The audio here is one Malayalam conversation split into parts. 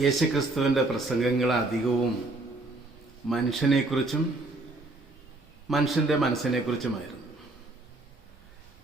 യേശുക്രിസ്തുവിന്റെ പ്രസംഗങ്ങൾ അധികവും മനുഷ്യനെക്കുറിച്ചും മനുഷ്യന്റെ മനസ്സിനെക്കുറിച്ചുമായിരുന്നു.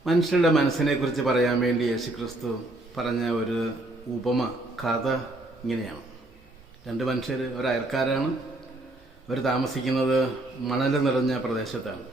മനുഷ്യരുടെ മനസ്സിനെക്കുറിച്ച് പറയാൻ വേണ്ടി യേശുക്രിസ്തു പറഞ്ഞ ഒരു ഉപമ കഥ ഇങ്ങനെയാണ്. രണ്ട് മനുഷ്യർ ഒരു അയൽക്കാരാണ് അവർ താമസിക്കുന്നത് മണൽ നിറഞ്ഞ പ്രദേശത്താണ്.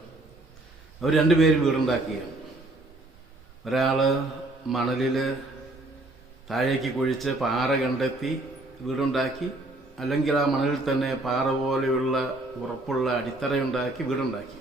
അവർ രണ്ടുപേരും വീടുണ്ടാക്കുകയാണ് ഒരാൾ മണലിൽ താഴേക്ക് കുഴിച്ച് പാറ കണ്ടെത്തി വീടുണ്ടാക്കി അല്ലെങ്കിൽ ആ മണലിൽ തന്നെ പാറ പോലെയുള്ള ഉറപ്പുള്ള അടിത്തറയുണ്ടാക്കി വീടുണ്ടാക്കി.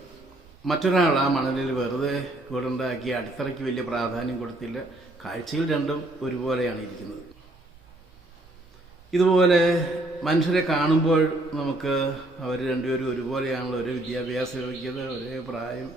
മറ്റൊരാൾ ആ മണലിൽ വെറുതെ വീടുണ്ടാക്കി അടിത്തറയ്ക്ക് വലിയ പ്രാധാന്യം കൊടുത്തില്ല. കാഴ്ചയിൽ രണ്ടും ഒരുപോലെയാണ് ഇരിക്കുന്നത്. ഇതുപോലെ മനുഷ്യരെ കാണുമ്പോൾ നമുക്ക് അവർ രണ്ടുപേരും ഒരുപോലെയാണല്ലോ. ഒരേ വിദ്യാഭ്യാസ യോഗ്യത ഒരേ പ്രായം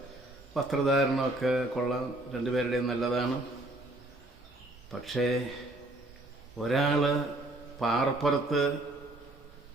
വസ്ത്രധാരണമൊക്കെ കൊള്ളാം രണ്ടുപേരുടെയും നല്ലതാണ്. പക്ഷേ ഒരാൾ പാറപ്പുറത്ത്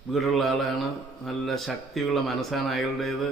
വീടുള്ള ആളാണ്. നല്ല ശക്തിയുള്ള മനസ്സാണ് അയാളുടേത്.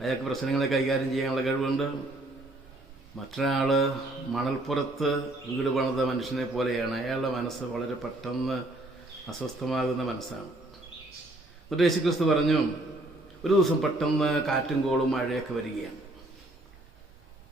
അയാൾക്ക് പ്രശ്നങ്ങളെ കൈകാര്യം ചെയ്യാനുള്ള കഴിവുണ്ട്. മറ്റൊരാൾ മണൽപ്പുറത്ത് വീട് പണിത മനുഷ്യനെ പോലെയാണ്. അയാളുടെ മനസ്സ് വളരെ പെട്ടെന്ന് അസ്വസ്ഥമാകുന്ന മനസ്സാണ്. എന്നിട്ട് യേശുക്രിസ്തു പറഞ്ഞു ഒരു ദിവസം പെട്ടെന്ന് കാറ്റും കോളും മഴയൊക്കെ വരികയാണ്.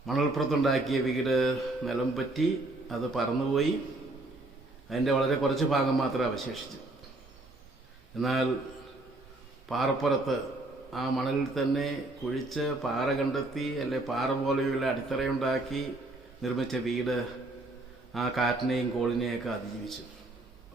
മണൽപ്പുറത്തുണ്ടാക്കിയ വീട് നിലം പറ്റി അത് പറന്നുപോയി. അതിന്റെ വളരെ കുറച്ച് ഭാഗം മാത്രമേ അവശേഷിച്ചു. എന്നാൽ പാറപ്പുറത്ത് ആ മണലിൽ തന്നെ കുഴിച്ച് പാറ കണ്ടെത്തി അല്ലെ പാറ പോലെയുള്ള അടിത്തറയുണ്ടാക്കി നിർമ്മിച്ച വീട് ആ കാറ്റിനെയും കോളിനെയൊക്കെ അതിജീവിച്ചു.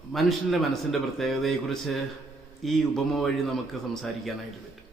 മനുഷ്യന്റെ മനസ്സിന്റെ പ്രത്യേകതയെക്കുറിച്ച് ഈ ഉപമ വഴി നമുക്ക് സംസാരിക്കാനായിട്ട് പറ്റും.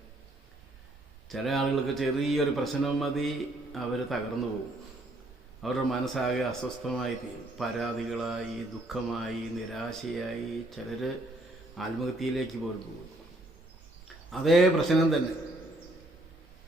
ചില ആളുകൾക്ക് ചെറിയൊരു പ്രശ്നം മതി അവർ തകർന്നു പോകും. അവരുടെ മനസ്സാകെ അസ്വസ്ഥമായി തീരും. പരാതികളായി ദുഃഖമായി നിരാശയായി ചിലർ ആത്മഹത്യയിലേക്ക് പോലും പോകും. അതേ പ്രശ്നം തന്നെ.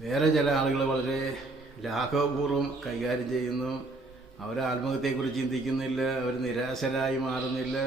വേറെ ചില ആളുകൾ വളരെ ലാഘവപൂർവം കൈകാര്യം ചെയ്യുന്നു. അവർ ആത്മഹത്യയെക്കുറിച്ച് ചിന്തിക്കുന്നില്ല അവർ നിരാശരായി മാറുന്നില്ല.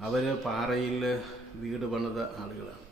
അവർ പാറയിൽ വീട് പണിത ആളുകളാണ്.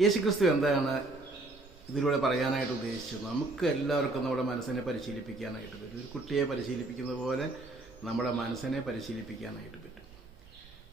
യേശുക്രിസ്തു എന്താണ് ഇതിലൂടെ പറയാനായിട്ട് ഉദ്ദേശിച്ചത് നമുക്ക് എല്ലാവർക്കും നമ്മുടെ മനസ്സിനെ പരിശീലിപ്പിക്കാനായിട്ട് പറ്റും. ഒരു കുട്ടിയെ പരിശീലിപ്പിക്കുന്ന പോലെ നമ്മുടെ മനസ്സിനെ പരിശീലിപ്പിക്കാനായിട്ട് പറ്റും.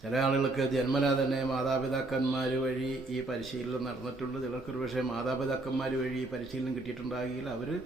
ചില ആളുകൾക്ക് ജന്മനാ തന്നെ മാതാപിതാക്കന്മാർ വഴി ഈ പരിശീലനം നടന്നിട്ടുണ്ട്. ചിലർക്കൊരു പക്ഷേ മാതാപിതാക്കന്മാർ വഴി ഈ പരിശീലനം കിട്ടിയിട്ടുണ്ടാകില്ല. അവർ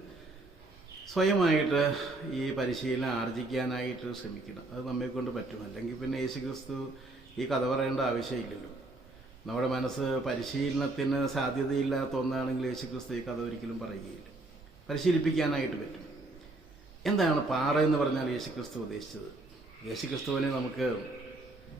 സ്വയമായിട്ട് ഈ പരിശീലനം ആർജിക്കാനായിട്ട് ശ്രമിക്കണം. അത് നമ്മെക്കൊണ്ട് പറ്റും. അല്ലെങ്കിൽ പിന്നെ യേശു ക്രിസ്തു ഈ കഥ പറയേണ്ട ആവശ്യമില്ലല്ലോ. നമ്മുടെ മനസ്സ് പരിശീലനത്തിന് സാധ്യതയില്ലാത്ത ഒന്നാണെങ്കിൽ യേശു ക്രിസ്തു ഈ കഥ ഒരിക്കലും പറയുകയില്ല. പരിശീലിപ്പിക്കാനായിട്ട് പറ്റും. എന്താണ് പാറ എന്ന് പറഞ്ഞാൽ യേശുക്രിസ്തു ഉദ്ദേശിച്ചത്? യേശു ക്രിസ്തുവിനെ നമുക്ക്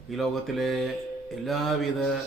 ഈ ലോകത്തിലെ എല്ലാവിധ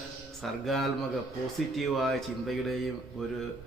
സർഗാത്മക പോസിറ്റീവായ ചിന്തയുടെയും ഒരു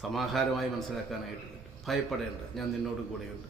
സമാഹാരമായി മനസ്സിലാക്കാനായിട്ട് പറ്റും. ഭയപ്പെടേണ്ട. ഞാൻ നിന്നോട് കൂടെയുണ്ട്.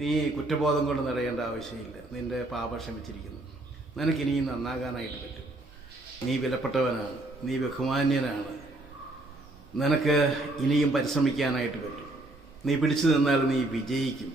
നീ കുറ്റബോധം കൊണ്ട് നിറയേണ്ട ആവശ്യമില്ല. നിന്റെ പാപ ക്ഷമിച്ചിരിക്കുന്നു. നിനക്കിനിയും നന്നാകാനായിട്ട് പറ്റും. നീ വിലപ്പെട്ടവനാണ്. നീ ബഹുമാന്യനാണ്. നിനക്ക് ഇനിയും പരിശ്രമിക്കാനായിട്ട് പറ്റും. നീ പിടിച്ചു നിന്നാൽ നീ വിജയിക്കും.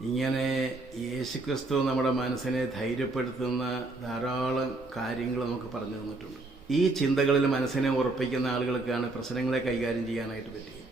ഇങ്ങനെ യേശുക്രിസ്തു നമ്മുടെ മനസ്സിനെ ധൈര്യപ്പെടുത്തുന്ന ധാരാളം കാര്യങ്ങൾ നമുക്ക് പറഞ്ഞു തന്നിട്ടുണ്ട്. ഈ ചിന്തകളിൽ മനസ്സിനെ ഉറപ്പിക്കുന്ന ആളുകൾക്കാണ് പ്രശ്നങ്ങളെ കൈകാര്യം ചെയ്യാനായിട്ട് പറ്റിയത്.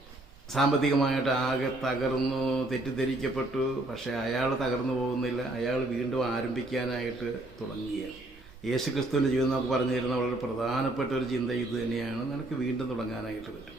സാമ്പത്തികമായിട്ട് ആകെ തകർന്നു തെറ്റിദ്ധരിക്കപ്പെട്ടു. പക്ഷേ അയാൾ തകർന്നു പോകുന്നില്ല. അയാൾ വീണ്ടും ആരംഭിക്കാനായിട്ട് തുടങ്ങുകയാണ്. യേശുക്രിസ്തുവിന്റെ ജീവിതം നമുക്ക് പറഞ്ഞു തരുന്ന വളരെ പ്രധാനപ്പെട്ട ഒരു ചിന്ത ഇത് തന്നെയാണ്. നിനക്ക് വീണ്ടും തുടങ്ങാനായിട്ട് പറ്റും.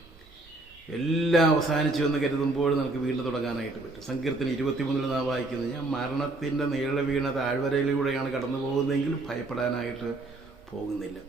എല്ലാം അവസാനിച്ചു എന്ന് കരുതുമ്പോൾ നിനക്ക് വീണ്ടും തുടങ്ങാനായിട്ട് പറ്റും. സങ്കീർത്തിന് ഇരുപത്തിമൂന്നിൽ നാം വായിക്കുന്നത് ഞാൻ മരണത്തിന്റെ നീള വീണ താഴ്വരയിലൂടെയാണ് കടന്നു പോകുന്നതെങ്കിൽ ഭയപ്പെടാനായിട്ട് പോകുന്നില്ല.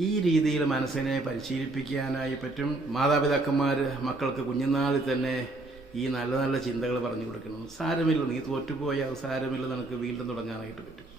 ഈ രീതിയിൽ മനസ്സിനെ പരിശീലിപ്പിക്കാനായി പറ്റും. മാതാപിതാക്കന്മാർ മക്കൾക്ക് കുഞ്ഞുനാളിൽ തന്നെ ഈ നല്ല നല്ല ചിന്തകൾ പറഞ്ഞു കൊടുക്കണം. സാരമില്ല നീ തോറ്റുപോയാൽ സാരമില്ല നിനക്ക് വീണ്ടും തുടങ്ങാനായിട്ട് പറ്റും.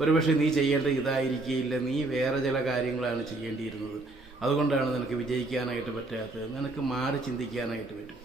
ഒരുപക്ഷെ നീ ചെയ്യേണ്ടത് ഇതായിരിക്കില്ല. നീ വേറെ ചില കാര്യങ്ങളാണ് ചെയ്യേണ്ടിയിരുന്നത്. അതുകൊണ്ടാണ് നിനക്ക് വിജയിക്കാനായിട്ട് പറ്റാത്തത്. നിനക്ക് മാറി ചിന്തിക്കാനായിട്ട് പറ്റും.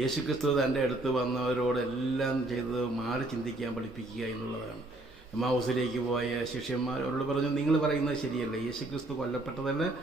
യേശുക്രിസ്തു തന്റെ അടുത്ത് വന്നവരോടെല്ലാം ചെയ്തത് മാറി ചിന്തിക്കാൻ പഠിപ്പിക്കുക എന്നുള്ളതാണ്. എമാവൂസിലേക്ക് പോയ ശിഷ്യന്മാർ അവരോട് പറഞ്ഞു നിങ്ങൾ പറയുന്നത് ശരിയല്ല. യേശുക്രിസ്തു കൊല്ലപ്പെട്ടതല്ല.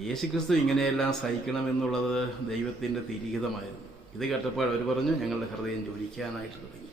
യേശുക്രിസ്തു ഇങ്ങനെയെല്ലാം സഹിക്കണം എന്നുള്ളത് ദൈവത്തിന്റെ തിരിഹിതമായിരുന്നു. ഇത് കേട്ടപ്പോൾ അവർ പറഞ്ഞു ഞങ്ങളുടെ ഹൃദയം ജോലിക്കാനായിട്ട് തുടങ്ങി.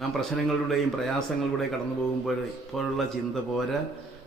നാം പ്രശ്നങ്ങളുടെയും പ്രയാസങ്ങളുടെയും കടന്നു പോകുമ്പോൾ ഇപ്പോഴുള്ള ചിന്ത പോരാ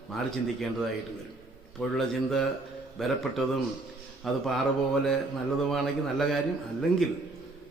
മാറി ചിന്തിക്കേണ്ടതായിട്ട് വരും. ഇപ്പോഴുള്ള ചിന്ത ബലപ്പെട്ടതും അത് പാറ പോലെ നല്ലതുമാണെങ്കിൽ നല്ല കാര്യം അല്ലെങ്കിൽ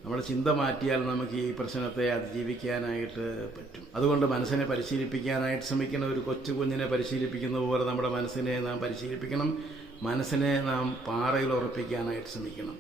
നമ്മുടെ ചിന്ത മാറ്റിയാൽ നമുക്ക് ഈ പ്രശ്നത്തെ അതിജീവിക്കാനായിട്ട് പറ്റും. അതുകൊണ്ട് മനസ്സിനെ പരിശീലിപ്പിക്കാനായിട്ട് ശ്രമിക്കുന്ന ഒരു കൊച്ചു കുഞ്ഞിനെ പരിശീലിപ്പിക്കുന്ന പോലെ നമ്മുടെ മനസ്സിനെ നാം പരിശീലിപ്പിക്കണം. മനസ്സിനെ നാം പാറയിൽ ഉറപ്പിക്കാനായിട്ട് ശ്രമിക്കണം.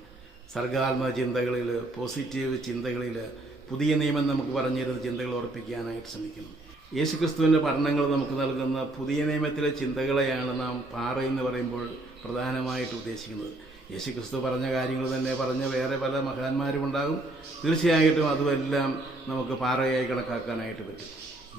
സർഗാത്മക ചിന്തകളിൽ പോസിറ്റീവ് ചിന്തകളിൽ പുതിയ നിയമം നമുക്ക് പറഞ്ഞിരുന്ന ചിന്തകൾ ഉറപ്പിക്കാനായിട്ട് ശ്രമിക്കുന്നു. യേശുക്രിസ്തുവിന്റെ പഠനങ്ങൾ നമുക്ക് നൽകുന്ന പുതിയ നിയമത്തിലെ ചിന്തകളെയാണ് നാം പാറ എന്ന് പറയുമ്പോൾ പ്രധാനമായിട്ട് ഉദ്ദേശിക്കുന്നത്. യേശുക്രിസ്തു പറഞ്ഞ കാര്യങ്ങൾ തന്നെ പറഞ്ഞ വേറെ പല മഹാന്മാരും ഉണ്ടാകും. തീർച്ചയായിട്ടും അതുമെല്ലാം നമുക്ക് പാറയായി കണക്കാക്കാനായിട്ട് പറ്റും.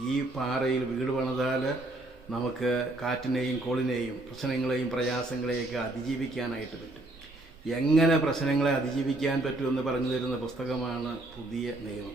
ഈ പാറയിൽ വീട് പണിതാൽ നമുക്ക് കാറ്റിനെയും കോളിനെയും പ്രശ്നങ്ങളെയും പ്രയാസങ്ങളെയൊക്കെ അതിജീവിക്കാനായിട്ട് പറ്റും. എങ്ങനെ പ്രശ്നങ്ങളെ അതിജീവിക്കാൻ പറ്റുമെന്ന് പറഞ്ഞു തരുന്ന പുസ്തകമാണ് പുതിയ നിയമം.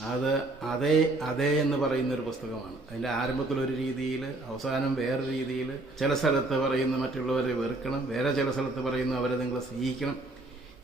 അത് അതേ അതേ എന്ന് പറയുന്ന ഒരു പുസ്തകമാണ്. അതിന്റെ ആരംഭത്തിൽ ഒരു രീതിയിൽ അവസാനം വേറെ രീതിയിൽ ചില സ്ഥലത്ത് പറയുന്ന മറ്റുള്ളവരെ വെറുക്കണം വേറെ ചില സ്ഥലത്ത് പറയുന്ന അവരെ നിങ്ങൾ സ്നേഹിക്കണം.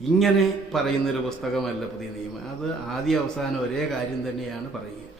ഇങ്ങനെ പറയുന്നൊരു പുസ്തകമല്ല പുതിയ നിയമം. അത് ആദ്യ അവസാനം ഒരേ കാര്യം തന്നെയാണ് പറയുക.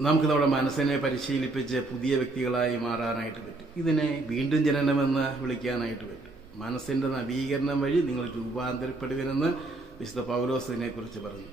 നമുക്ക് നമ്മുടെ മനസ്സിനെ പരിശീലിപ്പിച്ച് പുതിയ വ്യക്തികളായി മാറാനായിട്ട് പറ്റും. ഇതിനെ വീണ്ടും ജനനമെന്ന് വിളിക്കാനായിട്ട് പറ്റും. മനസ്സിന്റെ നവീകരണം വഴി നിങ്ങൾ രൂപാന്തരപ്പെടുവനെന്ന് വിശുദ്ധ പൗലോസിനെ കുറിച്ച് പറഞ്ഞു.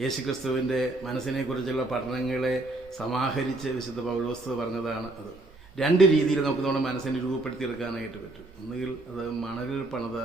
യേശുക്രിസ്തുവിന്റെ മനസ്സിനെക്കുറിച്ചുള്ള പഠനങ്ങളെ സമാഹരിച്ച് വിശുദ്ധ പൗലോസ് പറഞ്ഞതാണ് അത്. രണ്ട് രീതിയിൽ നമുക്ക് നമ്മുടെ മനസ്സിനെ രൂപപ്പെടുത്തിയെടുക്കാനായിട്ട് പറ്റും. ഒന്നുകിൽ അത് മണലിൽ പണിത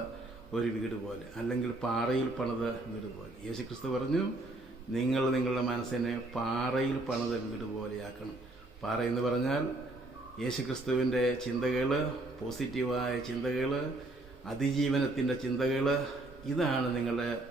ഒരു വീട് പോലെ അല്ലെങ്കിൽ പാറയിൽ പണിത വീട് പോലെ. യേശുക്രിസ്തു പറഞ്ഞു നിങ്ങൾ നിങ്ങളുടെ മനസ്സിനെ പാറയിൽ പണിത വീട് പോലെയാക്കണം. പാറ എന്ന് പറഞ്ഞാൽ യേശുക്രിസ്തുവിന്റെ ചിന്തകൾ പോസിറ്റീവായ ചിന്തകൾ അതിജീവനത്തിന്റെ ചിന്തകൾ ഇതാണ് നിങ്ങളുടെ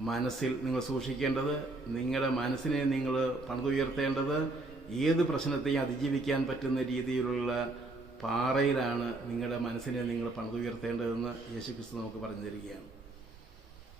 മനസ്സിൽ നിങ്ങൾ സൂക്ഷിക്കേണ്ടത്. നിങ്ങളുടെ മനസ്സിനെ നിങ്ങൾ പണിതുയർത്തേണ്ടത്. ഏത് പ്രശ്നത്തെയും അതിജീവിക്കാൻ പറ്റുന്ന രീതിയിലുള്ള പാറയിലാണ് നിങ്ങളുടെ മനസ്സിനെ നിങ്ങൾ പണിതുയർത്തേണ്ടതെന്ന് യേശുക്രിസ്തു നമുക്ക് പറഞ്ഞു തരികയാണ്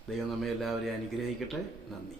ദൈവം നമ്മെ എല്ലാവരെയും അനുഗ്രഹിക്കട്ടെ. നന്ദി.